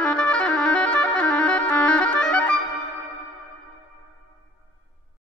え!